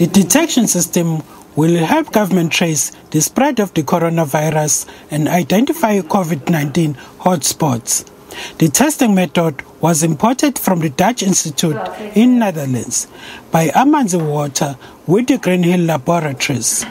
The detection system will help government trace the spread of the coronavirus and identify COVID 19 hotspots. The testing method was imported from the Dutch Institute in Netherlands by Amanzi Water with the Greenhill Laboratories.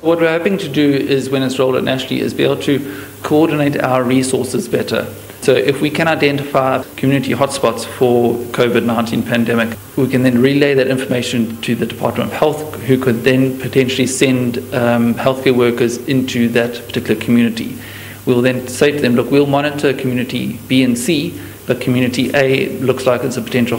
What we're hoping to do is, when it's rolled out nationally, is be able to coordinate our resources better. So if we can identify community hotspots for COVID-19 pandemic, we can then relay that information to the Department of Health, who could then potentially send um, healthcare workers into that particular community. We'll then say to them, look, we'll monitor community B and C, but community A looks like it's a potential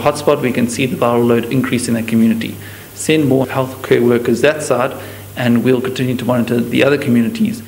hotspot. We can see the viral load increase in that community. Send more healthcare workers that side, and we'll continue to monitor the other communities.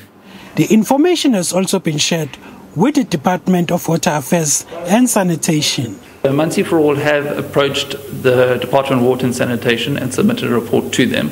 The information has also been shared with the Department of Water Affairs and Sanitation. Muncie for All have approached the Department of Water and Sanitation and submitted a report to them.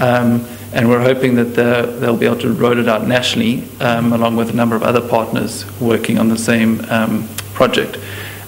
Um, and we're hoping that they'll be able to roll it out nationally, um, along with a number of other partners working on the same um, project.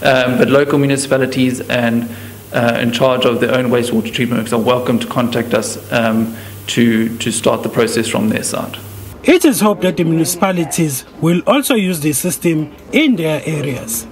Um, but local municipalities and uh, in charge of their own wastewater treatment works are welcome to contact us um, to, to start the process from their side. It is hoped that the municipalities will also use the system in their areas.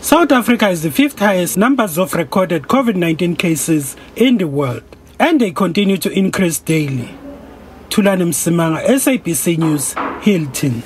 South Africa is the fifth highest numbers of recorded COVID 19 cases in the world, and they continue to increase daily. Tulani Msimanga, SABC News, Hilton.